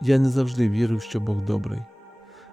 Я не завжди вірив, що Бог добрий.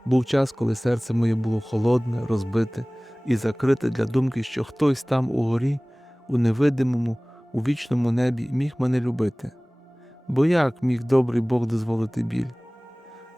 Був час, коли серце моє було холодне, розбите і закрите для думки, що хтось там угорі, у невидимому, у вічному небі міг мене любити. Бо як міг добрий Бог дозволити біль?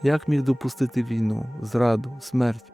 Як міг допустити війну, зраду, смерть?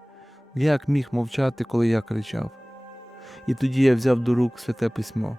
Як міг мовчати, коли я кричав? І тоді я взяв до рук святе письмо.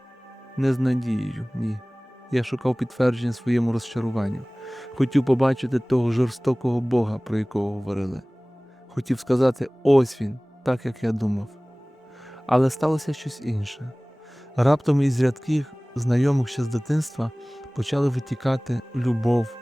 Не з надією, ні. Я шукав підтвердження своєму розчаруванню. Хотів побачити того жорстокого Бога, про якого говорили. Хотів сказати ось він, так як я думав. Але сталося щось інше. Раптом із рядків, знайомих ще з дитинства, почали витікати любов,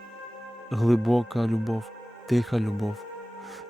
глибока любов, тиха любов.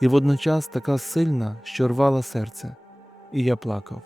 І водночас така сильна, що рвала серце, і я плакав.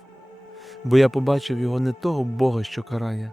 Бо я побачив його не того Бога, що карає,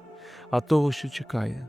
а того, що чекає,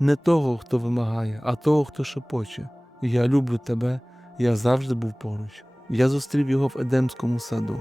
не того, хто вимагає, а того, хто шепоче. Я люблю тебе, я завжди був поруч. Я зустрів його в Едемському саду.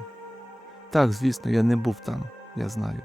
Так, звісно, я не був там, я знаю.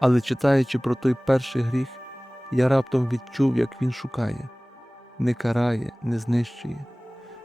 Але читаючи про той перший гріх, я раптом відчув, як він шукає, не карає, не знищує,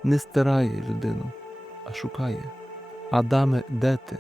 не стирає людину, а шукає. Адаме, де ти?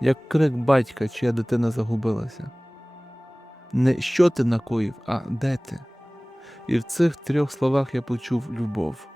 Як крик батька, чия дитина загубилася. Не що ти накоїв, а де ти? І в цих трьох словах я почув любов.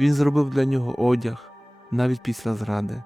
Він зробив для нього одяг навіть після зради,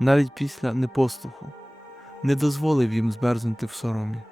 навіть після непослуху, не дозволив їм змерзнути в соромі,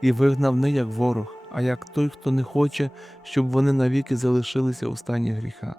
і вигнав не як ворог, а як той, хто не хоче, щоб вони навіки залишилися у стані гріха.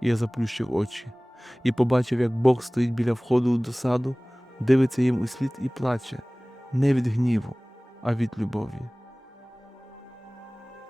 Я заплющив очі і побачив, як Бог стоїть біля входу до саду, дивиться їм у слід і плаче, не від гніву, а від любові.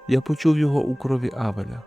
Я почув його у крові Авеля.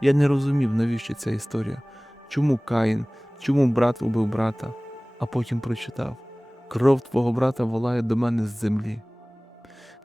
Я не розумів, навіщо ця історія, чому Каїн, чому брат убив брата, а потім прочитав Кров твого брата волає до мене з землі.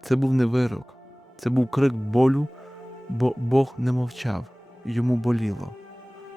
Це був не вирок, це був крик болю, бо Бог не мовчав, йому боліло.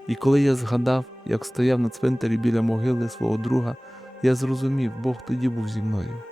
І коли я згадав, як стояв на цвинтарі біля могили свого друга, я зрозумів, Бог тоді був зі мною.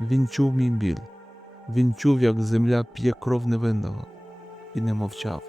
Він чув мій біль, він чув, як земля п'є кров невинного, і не мовчав.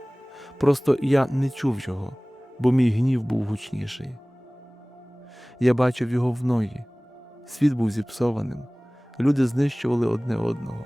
Просто я не чув його, бо мій гнів був гучніший. Я бачив його в ної. Світ був зіпсованим, люди знищували одне одного.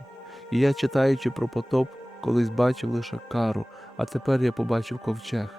І я, читаючи про потоп, колись бачив лише кару, а тепер я побачив ковчег.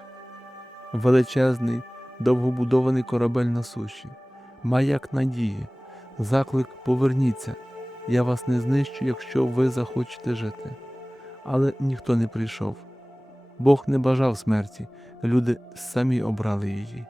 Величезний, довгобудований корабель на суші, маяк надії, заклик поверніться. Я вас не знищу, якщо ви захочете жити. Але ніхто не прийшов. Бог не бажав смерті, люди самі обрали її.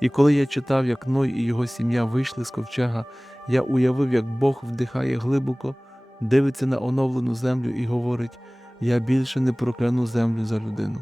І коли я читав, як Ной і його сім'я вийшли з ковчега, я уявив, як Бог вдихає глибоко, дивиться на оновлену землю і говорить: Я більше не прокляну землю за людину.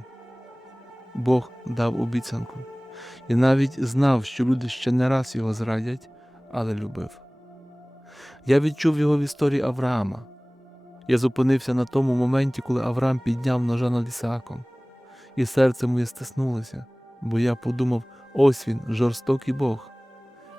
Бог дав обіцянку і навіть знав, що люди ще не раз його зрадять, але любив. Я відчув його в історії Авраама. Я зупинився на тому моменті, коли Авраам підняв ножа над Ісааком, і серце моє стиснулося, бо я подумав, ось він, жорстокий Бог.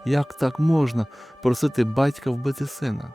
Як так можна просити батька вбити сина?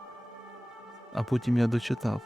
А потім я дочитав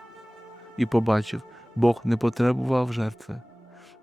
і побачив, Бог не потребував жертви.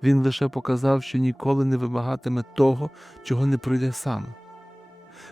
Він лише показав, що ніколи не вимагатиме того, чого не пройде сам.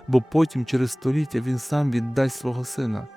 Бо потім, через століття, він сам віддасть свого сина.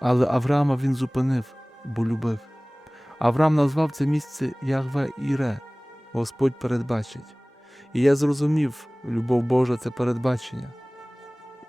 Але Авраама він зупинив, бо любив. Авраам назвав це місце Ягве Іре, Господь передбачить. І я зрозумів, любов Божа це передбачення.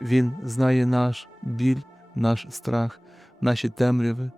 Він знає наш біль, наш страх, наші темряви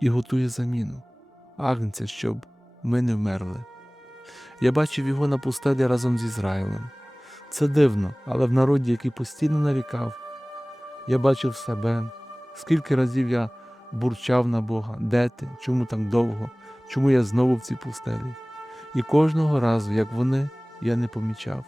і готує заміну, агнця, щоб ми не вмерли. Я бачив його на пустелі разом з Ізраїлем. Це дивно, але в народі, який постійно нарікав, я бачив себе, скільки разів я бурчав на Бога, де ти, чому так довго, чому я знову в цій пустелі. І кожного разу, як вони, я не помічав.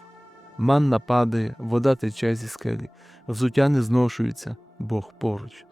Манна падає, вода тече зі скелі, взуття не зношується, Бог поруч.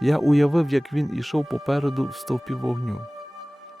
Я уявив, як він ішов попереду в стовпі вогню,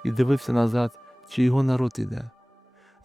і дивився назад, чи його народ іде,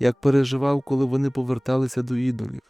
як переживав, коли вони поверталися до ідолів,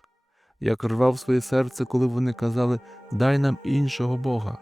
як рвав своє серце, коли вони казали Дай нам іншого Бога,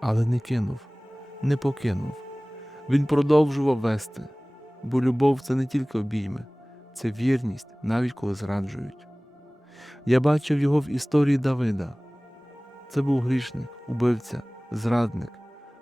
але не кинув, не покинув. Він продовжував вести. бо любов це не тільки обійми, це вірність, навіть коли зраджують. Я бачив його в історії Давида. Це був грішник, убивця, зрадник,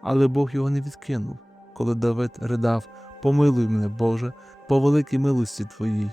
але Бог його не відкинув, коли Давид ридав Помилуй мене, Боже, по великій милості Твоїй.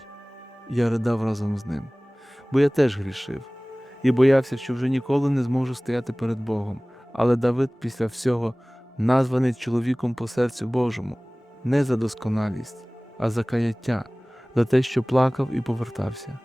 Я ридав разом з ним, бо я теж грішив і боявся, що вже ніколи не зможу стояти перед Богом. Але Давид після всього названий чоловіком по серцю Божому, не за досконалість, а за каяття, за те, що плакав і повертався.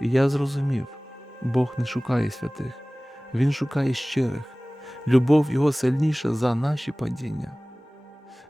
І я зрозумів, Бог не шукає святих, Він шукає щирих. Любов його сильніша за наші падіння.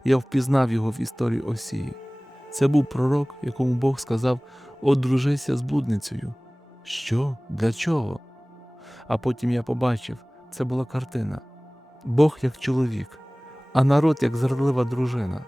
Я впізнав його в історії Осії. Це був пророк, якому Бог сказав: одружися з блудницею. Що? Для чого? А потім я побачив, це була картина. Бог як чоловік, а народ як зрадлива дружина,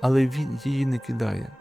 але він її не кидає.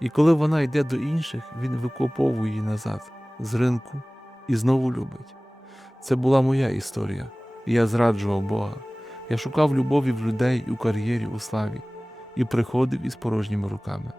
І коли вона йде до інших, він викоповує її назад з ринку і знову любить. Це була моя історія, і я зраджував Бога. Я шукав любові в людей у кар'єрі, у славі, і приходив із порожніми руками.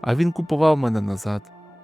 А він купував мене назад,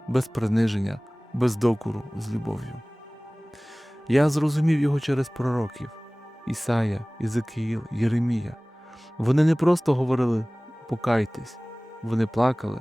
без приниження, без докору, з любов'ю. Я зрозумів його через пророків Ісая, Ізекіїл, Єремія. Вони не просто говорили покайтесь, вони плакали,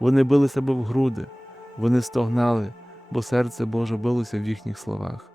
вони били себе в груди, вони стогнали, бо серце Боже билося в їхніх словах.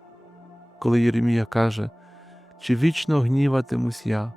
Коли Єремія каже, чи вічно гніватимусь я,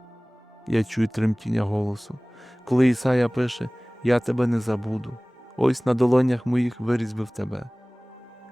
я чую тремтіння голосу. Коли Ісая пише, Я тебе не забуду, ось на долонях моїх вирізбив тебе.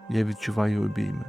Я відчуваю обійми.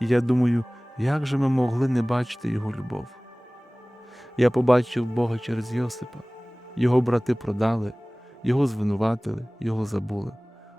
І я думаю, як же ми могли не бачити Його любов? Я побачив Бога через Йосипа. Його брати продали, його звинуватили, його забули.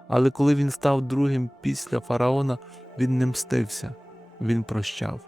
Але коли він став другим після фараона, він не мстився, він прощав.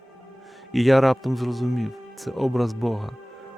І я раптом зрозумів, це образ Бога.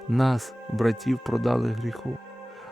Нас, братів, продали гріху,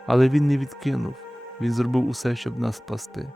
але Він не відкинув, Він зробив усе, щоб нас спасти.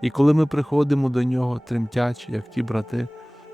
І коли ми приходимо до нього, тремтячи, як ті брати,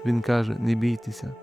Він каже: Не бійтеся,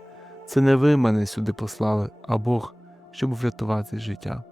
це не ви мене сюди послали, а Бог, щоб врятувати життя.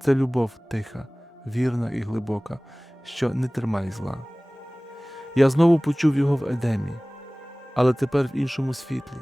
Це любов тиха, вірна і глибока, що не тримає зла. Я знову почув його в Едемі, але тепер в іншому світлі,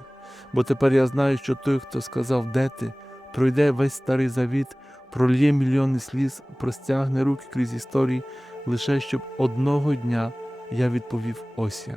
бо тепер я знаю, що той, хто сказав, де ти, пройде весь старий завіт, прольє мільйони сліз, простягне руки крізь історії, лише щоб одного дня я відповів ось я.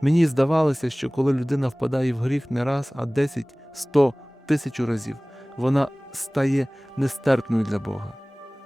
Мені здавалося, що коли людина впадає в гріх не раз, а десять, сто, тисячу разів, вона стає нестерпною для Бога,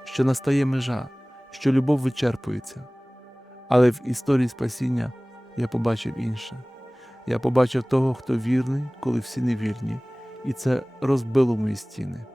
що настає межа, що любов вичерпується. Але в історії спасіння я побачив інше. Я побачив того, хто вірний, коли всі невірні, і це розбило мої стіни.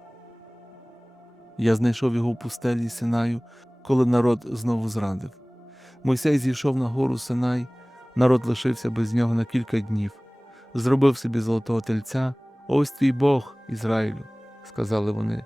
Я знайшов його в пустелі Синаю, коли народ знову зрадив. Мойсей зійшов на гору Синай, народ лишився без нього на кілька днів, зробив собі золотого тельця, ось твій Бог, Ізраїлю, сказали вони.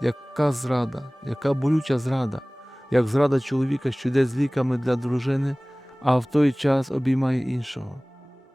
Яка зрада, яка болюча зрада, як зрада чоловіка, що йде з ліками для дружини, а в той час обіймає іншого.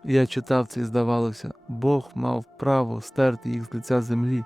Я читав це і здавалося, Бог мав право стерти їх з лиця землі,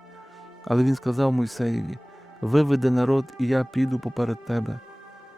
але він сказав Мойсеєві: Виведи народ, і я піду поперед тебе.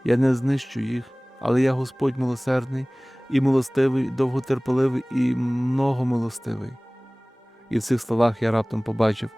Я не знищу їх, але я Господь милосердний і милостивий, довготерпеливий і многомилостивий. І в цих словах я раптом побачив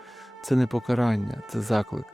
це не покарання, це заклик,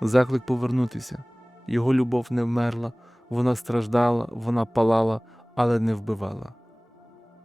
заклик повернутися. Його любов не вмерла, вона страждала, вона палала, але не вбивала.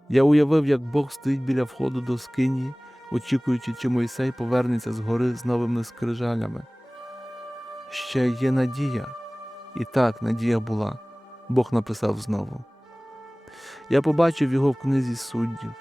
Я уявив, як Бог стоїть біля входу до скинії, очікуючи, чи Мойсей повернеться з гори з новими скрижалями. Ще є надія, і так надія була, Бог написав знову. Я побачив його в книзі суддів.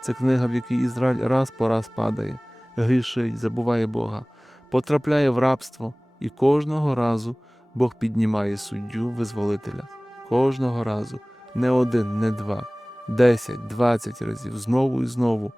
Це книга, в якій Ізраїль раз по раз падає, грішить, забуває Бога, потрапляє в рабство, і кожного разу Бог піднімає суддю визволителя. Кожного разу, не один, не два, десять, двадцять разів, знову і знову,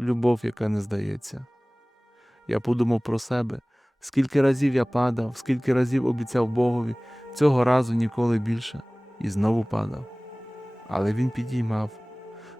любов, яка не здається. Я подумав про себе, скільки разів я падав, скільки разів обіцяв Богові, цього разу ніколи більше, і знову падав. Але він підіймав,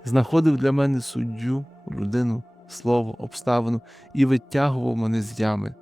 знаходив для мене суддю, людину, слово, обставину і витягував мене з ями.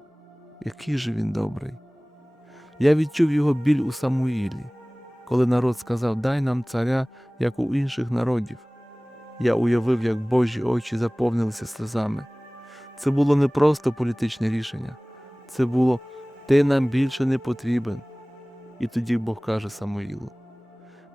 Який же він добрий. Я відчув його біль у Самуїлі, коли народ сказав Дай нам царя, як у інших народів. Я уявив, як Божі очі заповнилися сльозами. Це було не просто політичне рішення, це було Ти нам більше не потрібен. І тоді Бог каже Самуїлу: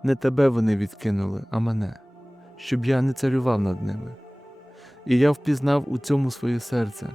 Не тебе вони відкинули, а мене, щоб я не царював над ними. І я впізнав у цьому своє серце,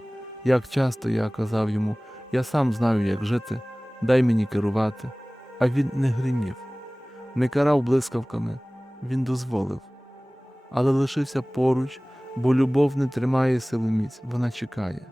як часто я казав йому, я сам знаю, як жити, дай мені керувати. А він не гримів, не карав блискавками, він дозволив, але лишився поруч, бо любов не тримає силоміць, вона чекає.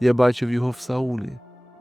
Я бачив його в Саулі.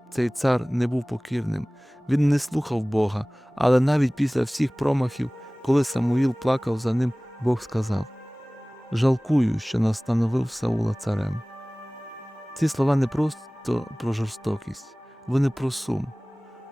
Цей цар не був покірним, він не слухав Бога, але навіть після всіх промахів, коли Самуїл плакав за ним, Бог сказав: Жалкую, що настановив Саула царем. Ці слова не просто про жорстокість, вони про сум,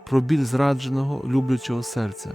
про біль зрадженого, люблячого серця.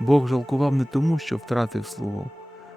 Бог жалкував не тому, що втратив слово,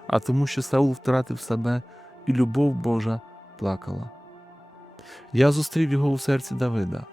а тому, що Саул втратив себе, і любов Божа плакала. Я зустрів його у серці Давида.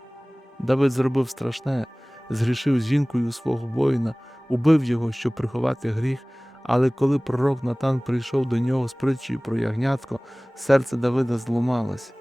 Давид зробив страшне, згрішив з жінкою свого воїна, убив його, щоб приховати гріх, але коли пророк Натан прийшов до нього з притчею про ягнятко, серце Давида зламалось,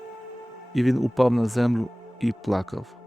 і він упав на землю і плакав.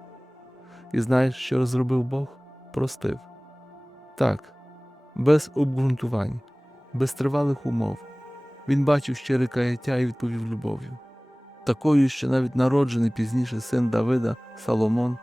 І знаєш, що зробив Бог? Простив. Так, без обґрунтувань, без тривалих умов. Він бачив щире каяття і відповів любов'ю. Такою, що навіть народжений пізніше син Давида, Соломон,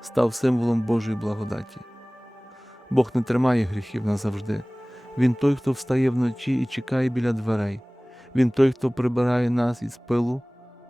став символом Божої благодаті. Бог не тримає гріхів назавжди. Він той, хто встає вночі і чекає біля дверей. Він той, хто прибирає нас із пилу,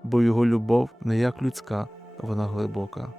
бо його любов не як людська, вона глибока.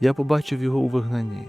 Я побачив його у вигнанні.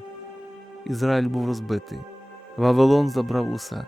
Ізраїль був розбитий. Вавилон забрав усе,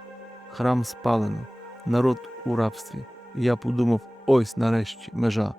храм спалено, народ у рабстві. І я подумав: ось нарешті межа.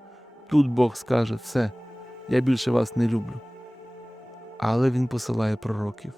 Тут Бог скаже все, я більше вас не люблю. Але він посилає пророків.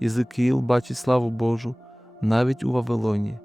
Єзикіїл бачить славу Божу навіть у Вавилоні.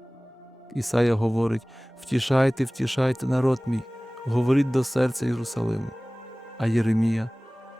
Ісая говорить: Втішайте, втішайте народ мій, говоріть до серця Єрусалиму. А Єремія,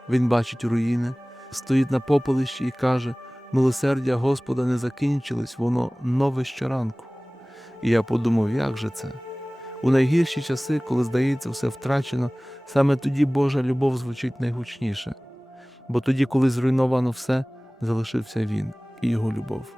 він бачить руїни, стоїть на попелищі і каже: Милосердя Господа не закінчилось, воно нове щоранку. І я подумав, як же це? У найгірші часи, коли здається, все втрачено, саме тоді Божа любов звучить найгучніше, бо тоді, коли зруйновано все, залишився він і його любов.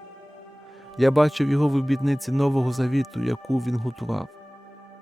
Я бачив його в обітниці Нового Завіту, яку він готував.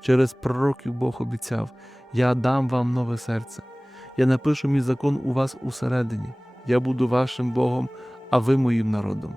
Через пророків Бог обіцяв: Я дам вам нове серце, я напишу мій закон у вас усередині, я буду вашим Богом, а ви моїм народом.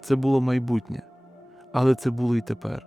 Це було майбутнє, але це було і тепер.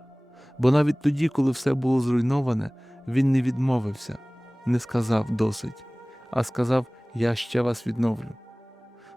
Бо навіть тоді, коли все було зруйноване, він не відмовився, не сказав досить, а сказав: Я ще вас відновлю.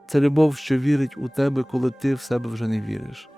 Це любов, що вірить у тебе, коли ти в себе вже не віриш.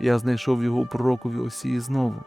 Я знайшов його у пророкові Осії знову.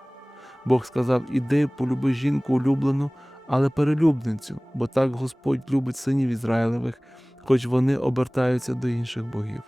Бог сказав: Іди, полюби жінку улюблену, але перелюбницю, бо так Господь любить синів Ізраїлевих, хоч вони обертаються до інших богів.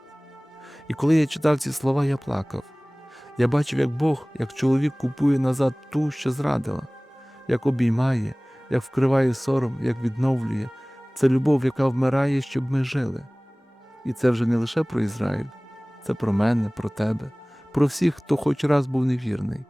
І коли я читав ці слова, я плакав. Я бачив, як Бог, як чоловік купує назад ту, що зрадила, як обіймає, як вкриває сором, як відновлює. Це любов, яка вмирає, щоб ми жили. І це вже не лише про Ізраїль, це про мене, про тебе, про всіх, хто хоч раз був невірний.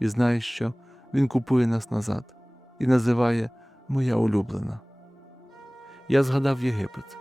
І знаєш що? Він купує нас назад і називає Моя улюблена. Я згадав Єгипет.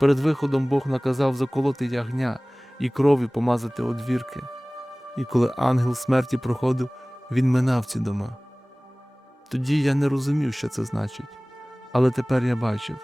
Перед виходом Бог наказав заколоти ягня і крові помазати одвірки. І коли ангел смерті проходив, він минав ці дома. Тоді я не розумів, що це значить, але тепер я бачив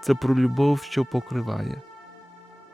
це про любов, що покриває,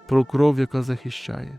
про кров, яка захищає,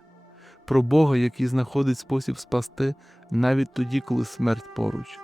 про Бога, який знаходить спосіб спасти навіть тоді, коли смерть поруч.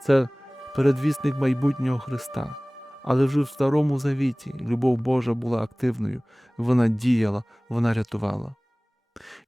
Це передвісник майбутнього Христа, але вже в Старому Завіті любов Божа була активною, вона діяла, вона рятувала.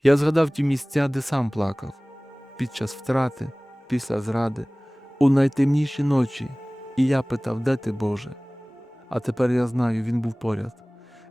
Я згадав ті місця, де сам плакав, під час втрати, після зради, у найтемніші ночі, і я питав, де ти, Боже? А тепер я знаю, він був поряд.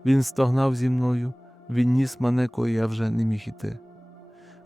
Він стогнав зі мною, він ніс мене, коли я вже не міг іти.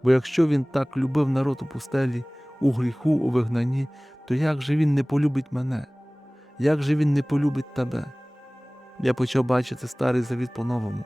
Бо якщо він так любив народ у пустелі, у гріху, у вигнанні, то як же він не полюбить мене? Як же він не полюбить тебе? Я почав бачити старий завіт по-новому.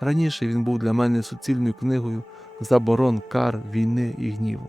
Раніше він був для мене суцільною книгою заборон, кар, війни і гніву.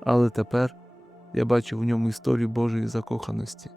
Але тепер я бачу в ньому історію Божої закоханості,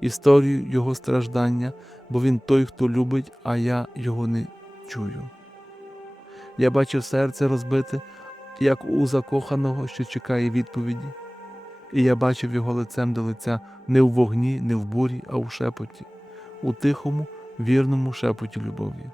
історію Його страждання, бо він той, хто любить, а я його не чую. Я бачив серце розбите, як у закоханого, що чекає відповіді, і я бачив його лицем до лиця не в вогні, не в бурі, а у шепоті, у тихому, вірному шепоті любові.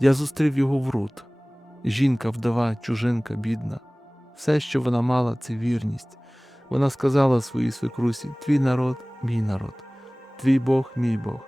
Я зустрів його в Рут. Жінка, вдова, чужинка, бідна. Все, що вона мала, це вірність. Вона сказала своїй свекрусі: Твій народ, мій народ, твій Бог, мій Бог,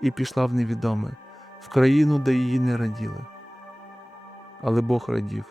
і пішла в невідоме, в країну, де її не раділи. Але Бог радів,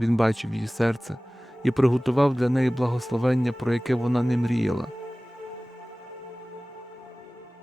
він бачив її серце і приготував для неї благословення, про яке вона не мріяла.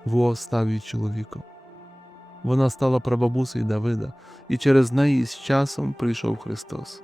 Во став її чоловіком. Вона стала прабабусею Давида, і через неї з часом прийшов Христос.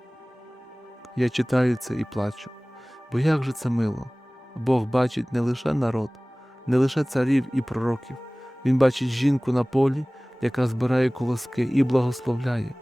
Я читаю це і плачу, бо як же це мило? Бог бачить не лише народ, не лише царів і пророків, Він бачить жінку на полі, яка збирає колоски і благословляє,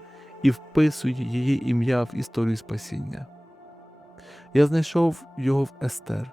і вписує її ім'я в історію спасіння. Я знайшов його в Естер.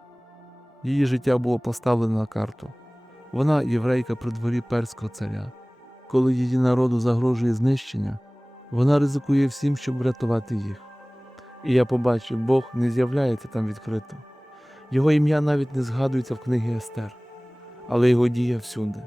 Її життя було поставлено на карту. Вона єврейка при дворі перського царя. Коли її народу загрожує знищення, вона ризикує всім, щоб врятувати їх. І я побачив, Бог не з'являється там відкрито. Його ім'я навіть не згадується в книгі Естер, але його дія всюди,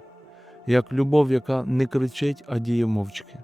як любов, яка не кричить, а діє мовчки,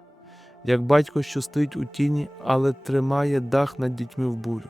як батько, що стоїть у тіні, але тримає дах над дітьми в бурю.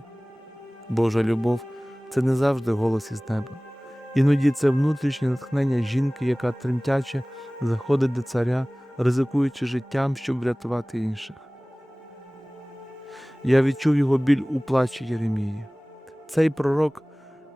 Божа любов це не завжди голос із неба. Іноді це внутрішнє натхнення жінки, яка тремтяче заходить до царя, ризикуючи життям, щоб врятувати інших. Я відчув його біль у плачі Єремії. Цей пророк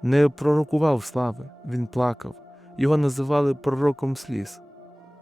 не пророкував слави, він плакав. Його називали пророком сліз.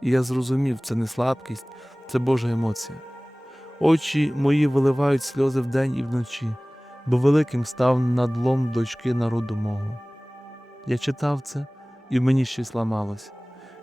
І я зрозумів, це не слабкість, це Божа емоція. Очі мої виливають сльози вдень і вночі, бо великим став надлом дочки народу мого. Я читав це, і в мені щось ламалось.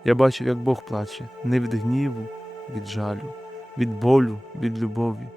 Я бачив, як Бог плаче, не від гніву, від жалю, від болю, від любові,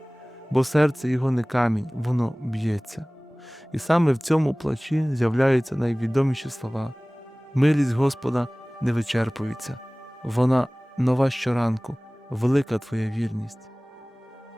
бо серце його не камінь, воно б'ється. І саме в цьому плачі з'являються найвідоміші слова. Милість Господа не вичерпується, вона нова щоранку, велика твоя вірність.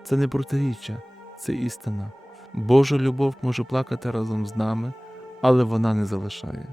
Це не протиріччя, це істина. Божа любов може плакати разом з нами, але вона не залишає.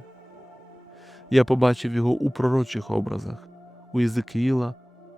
Я побачив його у пророчих образах, у Єзикіїла,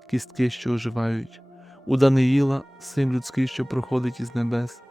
кістки, що оживають, у Даниїла, син людський, що проходить із небес,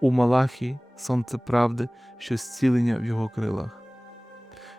у Малахії сонце правди, що зцілення в його крилах.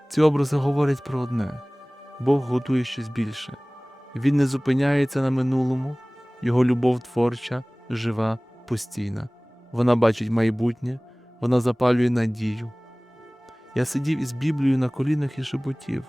Ці образи говорять про одне Бог готує щось більше. Він не зупиняється на минулому, його любов творча, жива, постійна. Вона бачить майбутнє, вона запалює надію. Я сидів із Біблією на колінах і шепотів.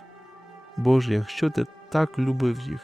Боже, якщо ти так любив їх,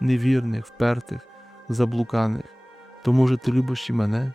невірних, впертих, заблуканих, то може ти любиш і мене?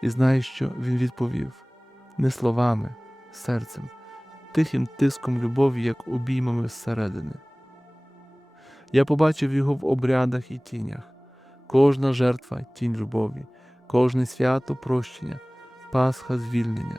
І знаєш, що він відповів не словами, серцем, тихим тиском любові, як обіймами зсередини. Я побачив його в обрядах і тінях, кожна жертва тінь любові, кожне свято прощення, Пасха звільнення,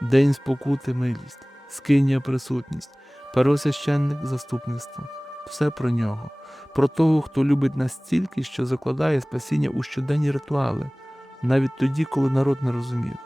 день спокути милість, скиня присутність, первосвященник заступництво. Все про нього, про того, хто любить настільки, що закладає спасіння у щоденні ритуали, навіть тоді, коли народ не розумів.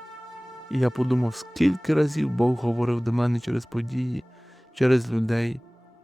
І я подумав, скільки разів Бог говорив до мене через події, через людей,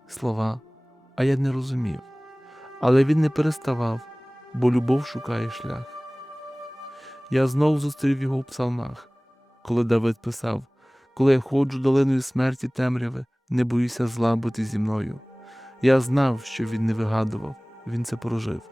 слова, а я не розумів. Але він не переставав, бо любов шукає шлях. Я знов зустрів його в псалмах, коли Давид писав: Коли я ходжу долиною смерті темряви, не боюся зла бути зі мною. Я знав, що він не вигадував, він це прожив.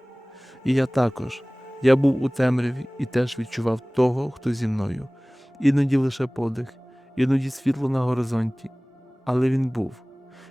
І я також. Я був у темряві і теж відчував того, хто зі мною, іноді лише подих, іноді світло на горизонті, але він був.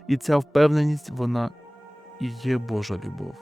І ця впевненість, вона і є Божа любов.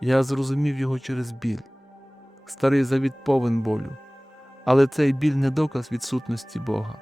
Я зрозумів його через біль. Старий завіт повен болю, але цей біль не доказ відсутності Бога,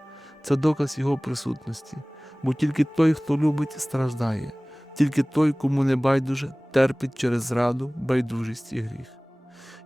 це доказ Його присутності, бо тільки той, хто любить, страждає. Тільки той, кому не байдуже, терпить через зраду, байдужість і гріх.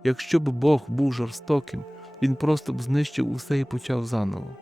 Якщо б Бог був жорстоким, він просто б знищив усе і почав заново.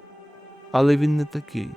Але він не такий.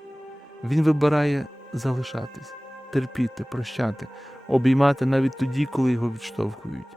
Він вибирає залишатись, терпіти, прощати, обіймати навіть тоді, коли його відштовхують.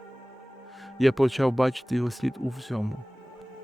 Я почав бачити його слід у всьому.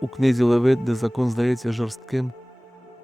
У книзі Левит, де закон здається жорстким,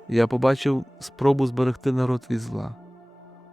я побачив спробу зберегти народ від зла,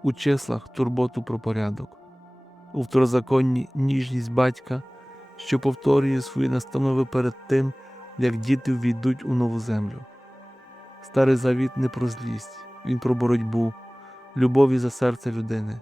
у числах турботу про порядок, у второзаконні ніжність батька, що повторює свої настанови перед тим, як діти ввійдуть у нову землю. Старий завіт не про злість, він про боротьбу, любові за серце людини,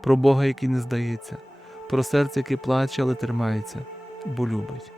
про Бога, який не здається, про серце, яке плаче, але тримається, бо любить.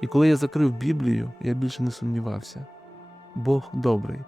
І коли я закрив Біблію, я більше не сумнівався. Бог добрий,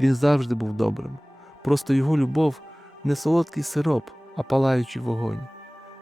він завжди був добрим. Просто його любов не солодкий сироп, а палаючий вогонь.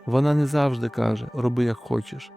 Вона не завжди каже роби як хочеш.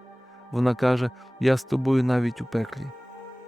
Вона каже Я з тобою навіть у пеклі.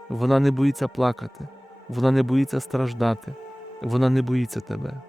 Вона не боїться плакати, вона не боїться страждати, вона не боїться тебе.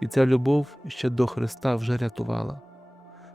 І ця любов ще до Христа вже рятувала,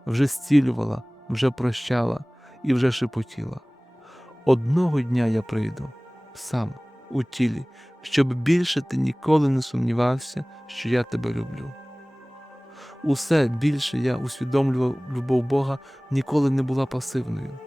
вже зцілювала, вже прощала і вже шепотіла. Одного дня я прийду сам у тілі, щоб більше ти ніколи не сумнівався, що я тебе люблю. Усе більше я усвідомлював любов Бога ніколи не була пасивною.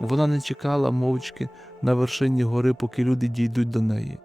Вона не чекала мовчки на вершині гори, поки люди дійдуть до неї.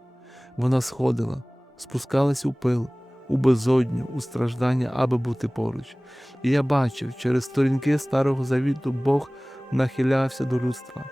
Вона сходила, спускалась у пил, у безодню, у страждання, аби бути поруч. І я бачив, через сторінки Старого Завіту Бог нахилявся до людства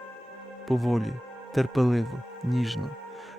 поволі, терпеливо, ніжно.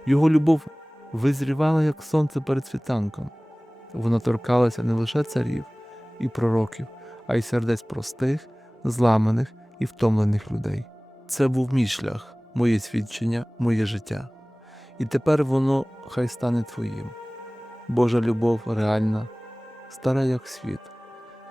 Його любов визрівала, як сонце перед світанком. Вона торкалася не лише царів і пророків, а й сердець простих, зламаних і втомлених людей. Це був мій шлях, моє свідчення, моє життя. І тепер воно хай стане твоїм. Божа любов реальна, стара, як світ,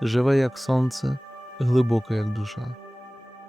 живе, як сонце, глибока, як душа.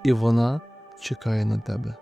І вона чекає на тебе.